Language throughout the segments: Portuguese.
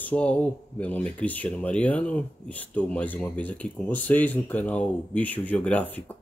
pessoal, meu nome é Cristiano Mariano, estou mais uma vez aqui com vocês no canal Bicho Geográfico.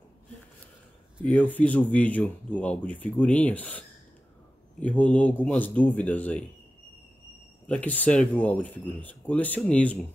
E eu fiz o vídeo do álbum de figurinhas e rolou algumas dúvidas aí. Para que serve o álbum de figurinhas? Colecionismo.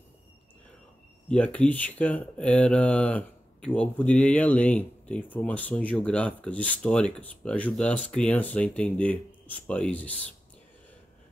E a crítica era que o álbum poderia ir além, ter informações geográficas, históricas, para ajudar as crianças a entender os países.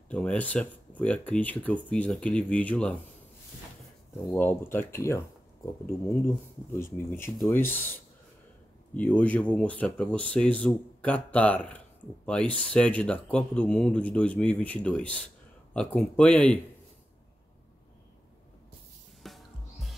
Então essa foi a crítica que eu fiz naquele vídeo lá. Então o álbum tá aqui, ó, Copa do Mundo 2022. E hoje eu vou mostrar para vocês o Catar, o país sede da Copa do Mundo de 2022. Acompanha aí.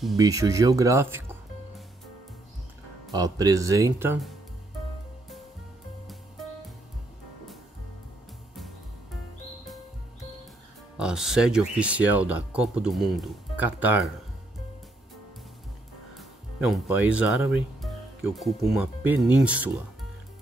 Bicho geográfico apresenta a sede oficial da Copa do Mundo, Catar. É um país árabe que ocupa uma península,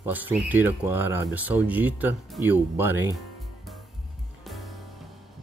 faz fronteira com a Arábia Saudita e o Bahrein.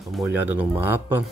Dá uma olhada no mapa.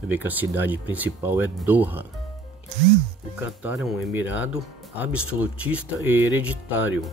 Você vê que a cidade principal é Doha. O Catar é um emirado absolutista e hereditário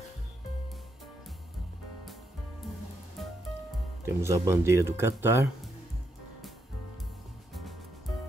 Temos a bandeira do Catar,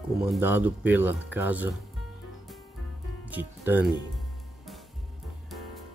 comandado pela Casa de Tani.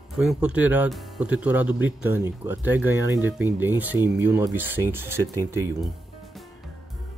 Foi um protetorado, britânico até ganhar a independência em 1971.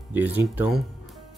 Desde então,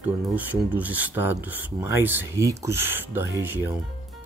tornou-se um dos estados mais ricos da região,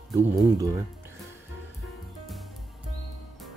do mundo, né?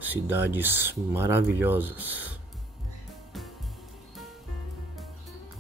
Cidades maravilhosas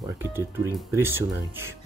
Uma arquitetura impressionante.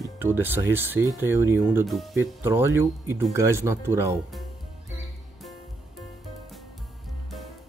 E toda essa receita é oriunda do petróleo e do gás natural.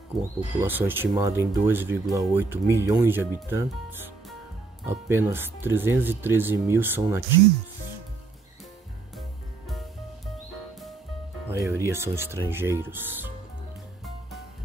Com a população estimada em 2,8 milhões de habitantes, apenas 313 mil são nativos. A maioria são estrangeiros.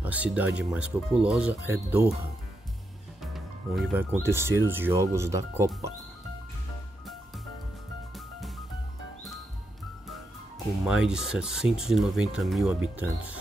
A cidade mais populosa é Doha, onde vai acontecer os jogos da Copa. Com mais de 790 mil habitantes.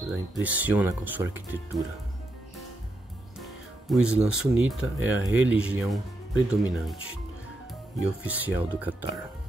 Ela impressiona com sua arquitetura. O Islã sunita é a religião predominante e oficial do Catar.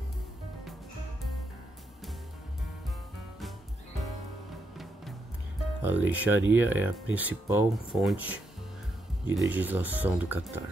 A lei Sharia é a principal fonte de legislação do Catar.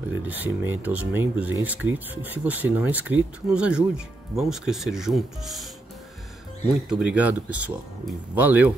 Agradecimento aos membros e inscritos. E se você não é inscrito, nos ajude. Vamos crescer juntos. Muito obrigado, pessoal. E valeu!